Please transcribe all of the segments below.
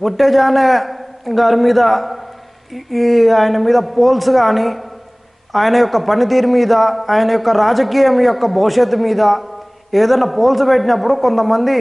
ఒట్టేజానే గారి మీద ఈ- ఆయన మీద పోల్స్ కానీ ఆయన యొక్క పనితీరు మీద ఆయన యొక్క రాజకీయం యొక్క భవిష్యత్తు మీద ఏదైనా పోల్స్ పెట్టినప్పుడు కొంతమంది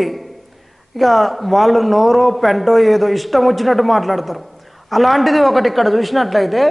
ఇక వాళ్ళు నోరో పెంటో ఏదో ఇష్టం వచ్చినట్టు మాట్లాడతారు. అలాంటిది ఒకటి ఇక్కడ చూసినట్లయితే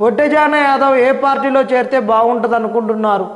ఒట్టేజాన యాదవ్ ఏ పార్టీలో చేరితే బాగుంటుంది అనుకుంటున్నారు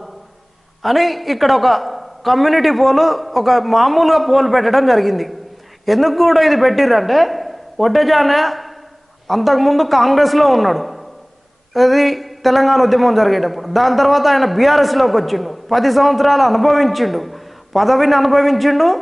అని ఇక్కడ ఒక కమ్యూనిటీ పోలు ఒక మామూలుగా పోల్ పెట్టడం జరిగింది. ఎందుకు కూడా ఇది పెట్టిర్రంటే ఒడ్డజానే అంతకుముందు కాంగ్రెస్లో ఉన్నాడు. అది తెలంగాణ ఉద్యమం జరిగేటప్పుడు. దాని తర్వాత ఆయన బీఆర్ఎస్లోకి వచ్చిండు. పది సంవత్సరాలు అనుభవించిండు. పదవిని అనుభవించిండు.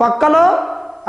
పక్కలో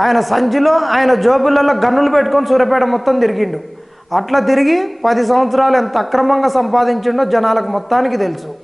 ఆయన సంచిలో ఆయన జోబులలో గన్నులు పెట్టుకొని సూర్యపేట మొత్తం తిరిగిండు. అట్లా తిరిగి పది సంవత్సరాలు ఎంత అక్రమంగా సంపాదించిండో జనాలకు మొత్తానికి తెలుసు.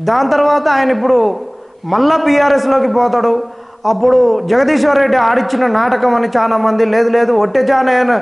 దాని తర్వాత ఆయన ఇప్పుడు మళ్ళా బీఆర్ఎస్లోకి పోతాడు. అప్పుడు జగదీశ్వర్ రెడ్డి ఆడిచ్చిన నాటకం అని చాలా మంది లేదు లేదు ఒట్టెజానయ్యను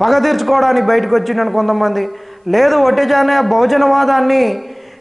పగ తీర్చుకోవడానికి బయటకు వచ్చిండని కొంతమంది. లేదు ఒట్టెజానయ్య బహుజనవాదాన్ని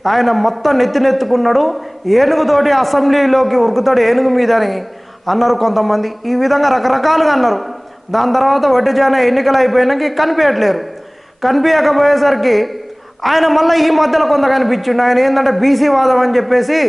ఆయన మొత్తం నెత్తినెత్తుకున్నాడు ఏనుగుతోటి అసెంబ్లీలోకి ఉరుకుతాడు ఏనుగు మీద అని అన్నారు కొంతమంది. ఈ విధంగా రకరకాలుగా అన్నారు. దాని తర్వాత ఒట్టెజాన ఎన్నికలు అయిపోయినాక కనిపించట్లేరు. కనిపించకపోయేసరికి ఆయన మళ్ళీ ఈ మధ్యలో కొంత కనిపించిండు. ఆయన ఏంటంటే బీసీ వాదం అని చెప్పేసి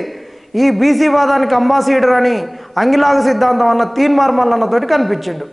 ఈ బీసీ వాదానికి అంబాసిడర్ అని అంగిలాగ సిద్ధాంతం అన్న తీన్ మార్మల్లన్నతోటి కనిపించిండు.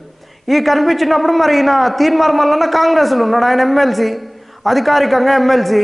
ఈ కనిపించినప్పుడు మరి ఈయన తీన్ మార్మల్లన్న కాంగ్రెస్లో ఉన్నాడు. ఆయన ఎమ్మెల్సీ అధికారికంగా ఎమ్మెల్సీ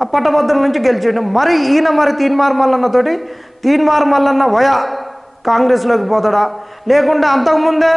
ఆ పట్టభద్రుల నుంచి గెలిచిండు. మరి ఈయన మరి తీన్ మార్మల్లన్నతోటి తీన్ మార్మల్లన్న వయా కాంగ్రెస్లోకి పోతాడా? లేకుంటే అంతకుముందే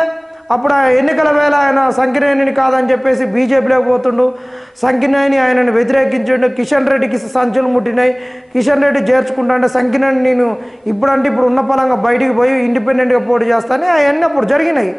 అప్పుడు ఆ ఎన్నికల వేళ ఆయన సంకినేనిని కాదని చెప్పేసి బీజేపీలోకి పోతుండు. సంకినేని ఆయనను వ్యతిరేకించిండు. కిషన్ రెడ్డికి సంచులు ముట్టినాయి. కిషన్ రెడ్డి చేర్చుకుంటా సంకినేని నేను ఇప్పుడంటే ఇప్పుడు ఉన్న పలంగా బయటికి పోయి ఇండిపెండెంట్గా పోటీ చేస్తానని అవన్నీ అప్పుడు జరిగినాయి.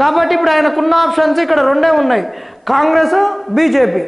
కాబట్టి ఇప్పుడు ఆయనకున్న ఆప్షన్స్ ఇక్కడ రెండే ఉన్నాయి. కాంగ్రెస్ బీజేపీ.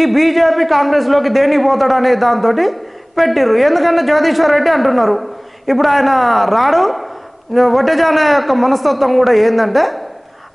ఈ బీజేపీ కాంగ్రెస్లోకి దేనికి పోతాడు అనే దాంతో పెట్టిర్రు. ఎందుకంటే జగదీశ్వర్ రెడ్డి అంటున్నారు. ఇప్పుడు ఆయన రాడు. ఒట్టజాన యొక్క మనస్తత్వం కూడా ఏంటంటే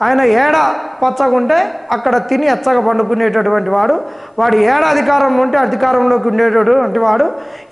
ఆయన ఏడ పచ్చగుంటే అక్కడ తిని ఎచ్చగా పండుకునేటటువంటి వాడు. వాడు ఏడ అధికారం ఉంటే అధికారంలోకి ఉండేటటువంటి వాడు.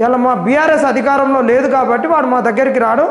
ఇలా మా బీఆర్ఎస్ అధికారంలో లేదు కాబట్టి వాడు మా దగ్గరికి రాడు.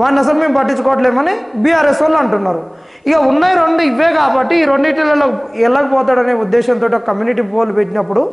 వాడిని అసలు మేము పట్టించుకోవట్లేమని బీఆర్ఎస్ వాళ్ళు అంటున్నారు. ఇక ఉన్నాయి రెండు ఇవే కాబట్టి ఈ రెండింటిలో వెళ్ళకపోతాడనే ఉద్దేశంతో కమ్యూనిటీ పోల్ పెట్టినప్పుడు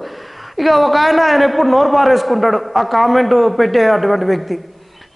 ఇక ఒక ఆయన ఆయన ఎప్పుడు నోరు పారేసుకుంటాడు ఆ కామెంట్ పెట్టే అటువంటి వ్యక్తి.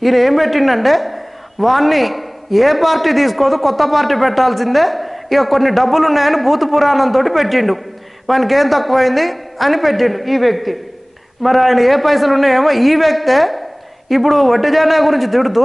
ఈయన ఏం పెట్టిండంటే వాణ్ణి ఏ పార్టీ తీసుకోదు కొత్త పార్టీ పెట్టాల్సిందే ఇక కొన్ని డబ్బులు ఉన్నాయని భూత పురాణంతో పెట్టిండు. వానికి ఏం తక్కువైంది అని పెట్టిండు ఈ వ్యక్తి. మరి ఆయన ఏ పైసలు ఉన్నాయేమో ఈ వ్యక్తే ఇప్పుడు వడ్డజానా గురించి తిడుతూ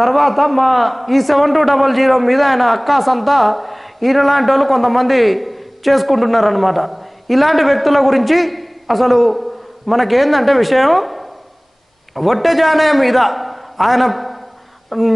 తర్వాత మా ఈ సెవెన్ టూ డబల్ జీరో మీద ఆయన అక్కాస్ అంతా ఈయన లాంటి వాళ్ళు కొంతమంది చేసుకుంటున్నారనమాట ఇలాంటి వ్యక్తుల గురించి అసలు మనకేందంటే విషయం ఒట్టెజానే మీద ఆయన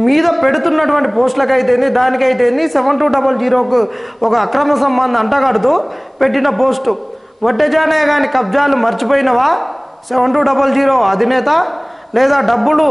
మీద పెడుతున్నటువంటి పోస్టులకు అయితేంది దానికైతేంది సెవెన్ టూ డబల్ జీరోకు ఒక అక్రమ సంబంధం అంటగడుతూ పెట్టిన పోస్టు. ఒట్టెజానే కానీ కబ్జాలు మర్చిపోయినవా? సెవెన్ టూ డబల్ జీరో అధినేత లేదా డబ్బులు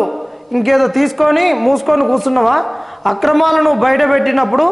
ఇంకేదో తీసుకొని మూసుకొని కూర్చున్నావా? అక్రమాలను బయట పెట్టినప్పుడు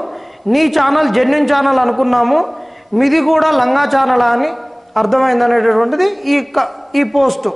నీ ఛానల్ జెన్యున్ ఛానల్ అనుకున్నాము మీది కూడా లంగా ఛానల్ అని అర్థమైంది అనేటటువంటిది ఈ క- ఈ పోస్టు.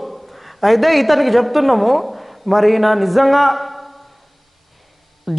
అయితే ఇతనికి చెప్తున్నాము మరి నా నిజంగా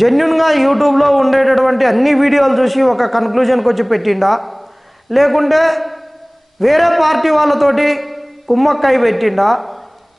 జెన్యున్గా యూట్యూబ్లో ఉండేటటువంటి అన్ని వీడియోలు చూసి ఒక కన్క్లూజన్కి వచ్చి పెట్టిండా? లేకుంటే వేరే పార్టీ వాళ్ళతోటి కుమ్మక్కై పెట్టిండా?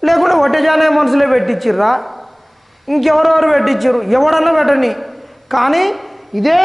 లేకుంటే ఒట్టజానే మనుషులే పెట్టించిర్రా ఇంకెవరెవరు పెట్టించారు ఎవడన్నా పెట్టని. కానీ ఇదే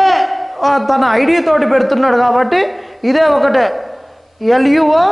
తన ఐడి తోటి పెడుతున్నాడు కాబట్టి ఇదే ఒకటే. ఎల్యుఓ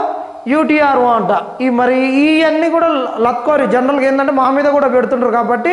యూటీఆర్ఓ అంట. ఈ మరి ఇవన్నీ కూడా లత్కోరి జనరల్గా ఏంటంటే మా మీద కూడా పెడుతుంటారు కాబట్టి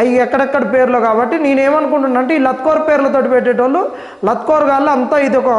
అవి ఎక్కడెక్కడ పేర్లు కాబట్టి నేనేమనుకుంటున్నా అంటే ఈ లత్కోర్ పేర్లతో పెట్టేటోళ్ళు లత్కోర్ గాళ్ళు అంతా ఇది ఒక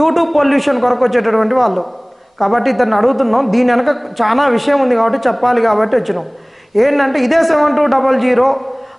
యూట్యూబ్ పొల్యూషన్ కొరకు వచ్చేటటువంటి వాళ్ళు. కాబట్టి ఇతన్ని అడుగుతున్నాం. దీని వెనక చాలా విషయం ఉంది కాబట్టి చెప్పాలి కాబట్టి వచ్చినాం. ఏంటంటే ఇదే సెవెన్ టూ డబల్ జీరో.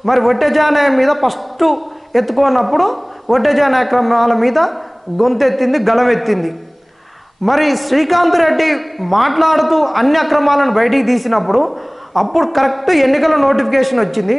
మరి ఒట్టెజానయ మీద ఫస్ట్ ఎత్తుకున్నప్పుడు ఒట్టెజాన అక్రమాల మీద గొంతెత్తింది గలమెత్తింది మరి శ్రీకాంత్ రెడ్డి మాట్లాడుతూ అన్ని అక్రమాలను బయటికి తీసినప్పుడు అప్పుడు కరెక్ట్ ఎన్నికల నోటిఫికేషన్ వచ్చింది.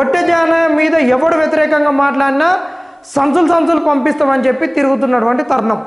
ఒట్టజాన మీద ఎవడు వ్యతిరేకంగా మాట్లాడినా సంచులు సంచులు పంపిస్తామని చెప్పి తిరుగుతున్నటువంటి తరుణం.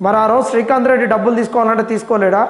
మరి ఆ రోజు శ్రీకాంత్ రెడ్డి డబ్బులు తీసుకోవాలంటే తీసుకోలేడా?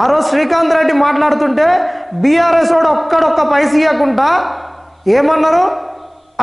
ఆ రోజు శ్రీకాంత్ రెడ్డి మాట్లాడుతుంటే బీఆర్ఎస్ వాడు ఒక్కడొక్క పైస ఇవ్వకుండా ఏమన్నారు?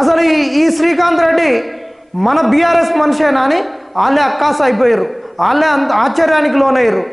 అసలు ఈ ఈ శ్రీకాంత్ రెడ్డి మన బీఆర్ఎస్ మనిషేనా అని వాళ్ళే అక్కాస అయిపోయారు వాళ్ళే అంత ఆశ్చర్యానికి లోనయ్యారు.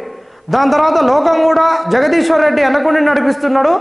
దాని తర్వాత లోకం కూడా జగదీశ్వర్ రెడ్డి వెనకుండి నడిపిస్తున్నాడు.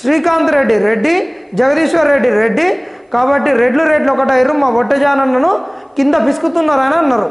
శ్రీకాంత్ రెడ్డి రెడ్డి జగదీశ్వర్ రెడ్డి రెడ్డి. కాబట్టి రెడ్లు రెడ్లు ఒకటయ్యారు. మా ఒట్టజానన్నను కింద పిసుకుతున్నారు అని అన్నారు.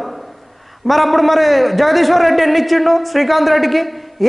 మరి అప్పుడు మరి జగదీశ్వర్ రెడ్డి ఎన్ని ఇచ్చిండు శ్రీకాంత్ రెడ్డికి?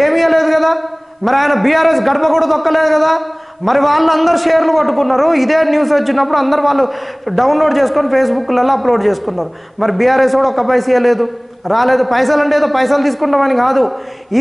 ఏమీ ఇవ్వలేదు కదా. మరి ఆయన బీఆర్ఎస్ గడప కూడా తొక్కలేదు కదా. మరి వాళ్ళందరూ షేర్లు పట్టుకున్నారు ఇదే న్యూస్ వచ్చినప్పుడు అందరు వాళ్ళు డౌన్లోడ్ చేసుకొని ఫేస్బుక్లలో అప్లోడ్ చేసుకున్నారు. మరి బీఆర్ఎస్ కూడా ఒక్క పైసీ ఇవ్వలేదు రాలేదు. పైసలు అంటే ఏదో పైసలు తీసుకుంటామని కాదు.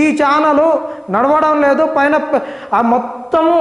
ఈ ఛానల్ నడవడం లేదు. పైన ఆ మొత్తము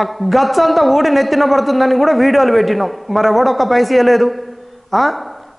ఆ గచ్చంతా ఊడి నెత్తిన పడుతుందని కూడా వీడియోలు పెట్టినాం. మరి ఎవడొక్క ఒక్క పైస ఇవ్వలేదు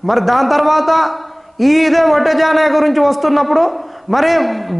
మరి దాని తర్వాత ఈ ఇదే వడ్డజానయ్య గురించి వస్తున్నప్పుడు మరి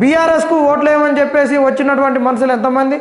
బీఆర్ఎస్కు ఓట్లేమని చెప్పేసి వచ్చినటువంటి మనుషులు ఎంతమంది?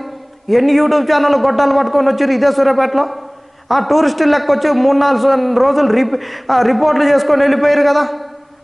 ఎన్ని యూట్యూబ్ ఛానల్ గొడ్డలు పట్టుకొని వచ్చారు ఇదే సూర్యాపేటలో? ఆ టూరిస్టులు లెక్క వచ్చి మూడు నాలుగు రోజులు రిపోర్ట్లు చేసుకొని వెళ్ళిపోయారు కదా.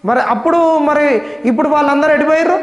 మరి అప్పుడు మరి ఇప్పుడు వాళ్ళందరూ ఎడిపోయారు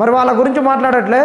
మరి వాళ్ళ గురించి మాట్లాడట్లే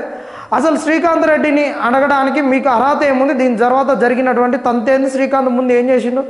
అసలు శ్రీకాంత్ రెడ్డిని అడగడానికి మీకు అర్హత ఏముంది? దీని తర్వాత జరిగినటువంటి తంతేంది శ్రీకాంత్ ముందు ఏం చేసిండు?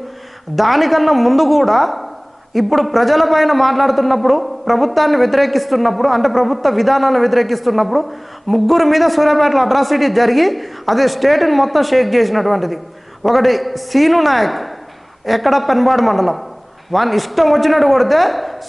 దానికన్నా ముందు కూడా ఇప్పుడు ప్రజల పైన మాట్లాడుతున్నప్పుడు ప్రభుత్వాన్ని వ్యతిరేకిస్తున్నప్పుడు అంటే ప్రభుత్వ విధానాన్ని వ్యతిరేకిస్తున్నప్పుడు ముగ్గురు మీద సూర్యాపేటలో అట్రాసిటీ జరిగి అది స్టేట్ని మొత్తం షేక్ చేసినటువంటిది. ఒకటి సీను నాయక్ ఎక్కడ పెన్బాడు మండలం. వాని ఇష్టం వచ్చినట్టు కొడితే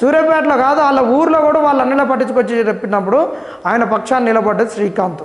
సూర్యాపేటలో కాదు వాళ్ళ ఊర్లో కూడా వాళ్ళ అన్నెల పట్టించుకొచ్చి చెప్పినప్పుడు ఆయన పక్షాన్ని నిలబడ్డది శ్రీకాంత్.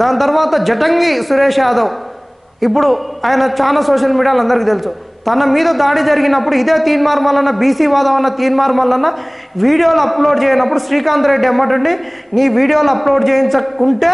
దాని తర్వాత జటంగి సురేష్ యాదవ్. ఇప్పుడు ఆయన చాలా సోషల్ మీడియాలో అందరికీ తెలుసు. తన మీద దాడి జరిగినప్పుడు ఇదే తీన్మార్మల్లన్న బీసీ వాదం అన్న తీన్మార్మల్లన్న వీడియోలు అప్లోడ్ చేయనప్పుడు శ్రీకాంత్ రెడ్డి ఎమ్మటండి నీ వీడియోలు అప్లోడ్ చేయించకుంటే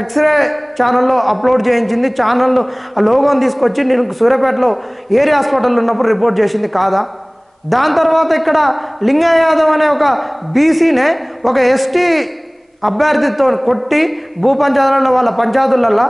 ఎక్స్రే ఛానల్లో అప్లోడ్ చేయించింది ఛానల్లో ఆ లోగోని తీసుకొచ్చి నేను సూర్యాపేటలో ఏరియా హాస్పిటల్ ఉన్నప్పుడు రిపోర్ట్ చేసింది కాదా? దాని తర్వాత ఇక్కడ లింగయ్య యాదవ్ అనే ఒక బీసీనే ఒక ఎస్టీ అభ్యర్థితో కొట్టి భూ పంచాయతీలలో వాళ్ళ పంచాయతీలలో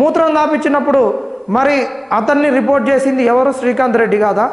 మూత్రం దాపించినప్పుడు మరి అతన్ని రిపోర్ట్ చేసింది ఎవరు? శ్రీకాంత్ రెడ్డి కాదా?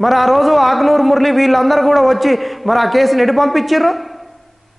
మరి ఆ రోజు ఆకునూరు మురళి వీళ్ళందరూ కూడా వచ్చి మరి ఆ కేసుని ఎటు పంపించారు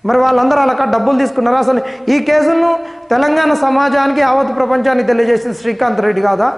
మరి వాళ్ళందరూ అలా డబ్బులు తీసుకున్నారు? అసలు ఈ కేసును తెలంగాణ సమాజానికి యావత్ ప్రపంచానికి తెలియజేసింది శ్రీకాంత్ రెడ్డి కాదా?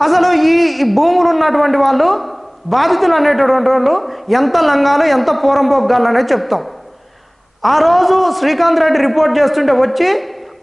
అసలు ఈ భూములు ఉన్నటువంటి వాళ్ళు బాధితులు అనేటటువంటి వాళ్ళు ఎంత లంగాలు ఎంత పూరం పొగ్గాలు అనేది చెప్తాం. ఆ రోజు శ్రీకాంత్ రెడ్డి రిపోర్ట్ చేస్తుంటే వచ్చి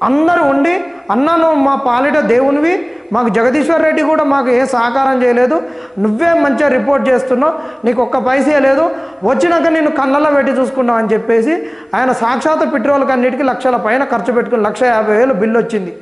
అందరూ ఉండి అన్న నువ్వు మా పాలిట దేవునివి మాకు జగదీశ్వర్ రెడ్డి కూడా మాకు ఏ సహకారం చేయలేదు నువ్వే మంచిగా రిపోర్ట్ చేస్తున్నావు నీకు ఒక్క పైసే లేదు వచ్చినాక నేను కళ్ళల్లో పెట్టి చూసుకున్నావు అని చెప్పేసి ఆయన సాక్షాత్ పెట్రోల్కి అన్నిటికీ లక్షల పైన ఖర్చు పెట్టుకుని లక్ష యాభై వేలు బిల్లు వచ్చింది.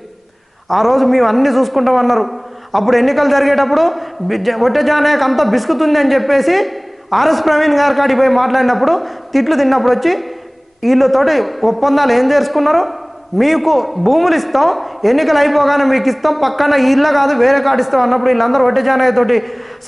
ఆ రోజు మేము అన్నీ చూసుకుంటామన్నారు అప్పుడు ఎన్నికలు జరిగేటప్పుడు ఒట్టజానయ్యకు అంతా బిసుకుతుంది అని చెప్పేసి ఆర్ఎస్ ప్రవీణ్ గారి కాడికి పోయి మాట్లాడినప్పుడు తిట్లు తిన్నప్పుడు వచ్చి వీళ్ళతోటి ఒప్పందాలు ఏం చేసుకున్నారు? మీకు భూములు ఇస్తాం ఎన్నికలు అయిపోగానే మీకు ఇస్తాం పక్కన ఇళ్ళ కాదు వేరే కాడు ఇస్తాం అన్నప్పుడు వీళ్ళందరూ ఒట్టజానయ్య తోటి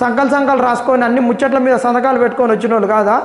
సంకల్ సంకలు రాసుకొని అన్ని ముచ్చట్ల మీద సంతకాలు పెట్టుకొని వచ్చిన వాళ్ళు కాదా?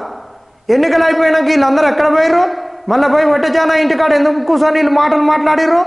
ఎన్నికలు అయిపోయినాక వీళ్ళందరూ ఎక్కడ పోయారు మళ్ళీ పోయి ఒట్టజాన ఇంటికాడ ఎందుకు కూర్చొని వీళ్ళు మాటలు మాట్లాడిర్రు?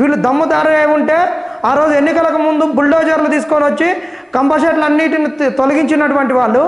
వీళ్ళు దమ్ము తయారై ఉంటే ఆ రోజు ఎన్నికలకు ముందు బుల్డోజర్లు తీసుకొని వచ్చి కంపషెట్లు అన్నిటిని తొ- తొలగించినటువంటి వాళ్ళు.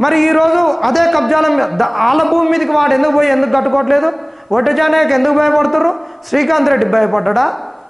మరి ఈరోజు అదే కబ్జాల మీద వాళ్ళ భూమి మీదకి వాడు ఎందుకు పోయి ఎందుకు కట్టుకోవట్లేదు? ఒట్టజానయ్యకి ఎందుకు భయపడుతున్నారు శ్రీకాంత్ రెడ్డి భయపడ్డా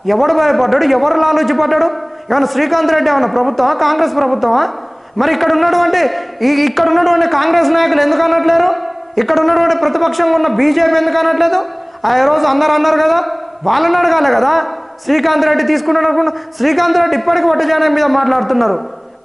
ఎవడు భయపడ్డాడు? ఎవరు లాలూచి పడ్డాడు ఏమన్నా శ్రీకాంత్ రెడ్డి ఏమైనా ప్రభుత్వమా? కాంగ్రెస్ ప్రభుత్వమా? మరి ఇక్కడ ఉన్నటువంటి ఈ ఇక్కడ ఉన్నటువంటి కాంగ్రెస్ నాయకులు ఎందుకు అనట్లేరు? ఇక్కడ ఉన్నటువంటి ప్రతిపక్షంగా ఉన్న బీజేపీ ఎందుకు అనట్లేదు? ఆ రోజు అందరు అన్నారు కదా వాళ్ళని అడగాలి కదా. శ్రీకాంత్ రెడ్డి తీసుకున్నాడు అనుకున్నా శ్రీకాంత్ రెడ్డి ఇప్పటికీ ఒట్టజానం మీద మాట్లాడుతున్నారు.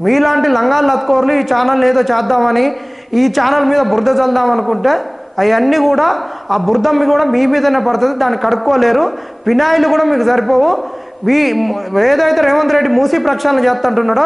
మీలాంటి లంగాలు లత్కోర్లు ఈ ఛానల్ ఏదో చేద్దామని ఈ ఛానల్ మీద బురద చల్దాం అనుకుంటే అవన్నీ కూడా ఆ బురద కూడా మీ మీదనే పడుతుంది దాన్ని కడుక్కోలేరు. పినాయిలు కూడా మీకు సరిపోవు. మీ ఏదైతే రేవంత్ రెడ్డి మూసి ప్రక్షాళన చేస్తుంటున్నాడో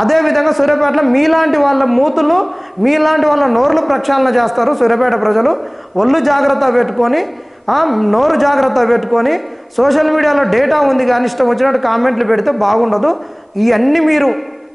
అదే విధంగా సూర్యాపేటలో మీలాంటి వాళ్ళ మూతులు మీలాంటి వాళ్ళ నోర్లు ప్రక్షాళన చేస్తారు సూర్యాపేట ప్రజలు. ఒళ్ళు జాగ్రత్త పెట్టుకొని నోరు జాగ్రత్త పెట్టుకొని సోషల్ మీడియాలో డేటా ఉంది కానీ ఇష్టం వచ్చినట్టు కామెంట్లు పెడితే బాగుండదు. ఇవన్నీ మీరు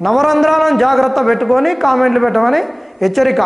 నవరంధ్రాలను జాగ్రత్త పెట్టుకొని కామెంట్లు పెట్టమని హెచ్చరిక.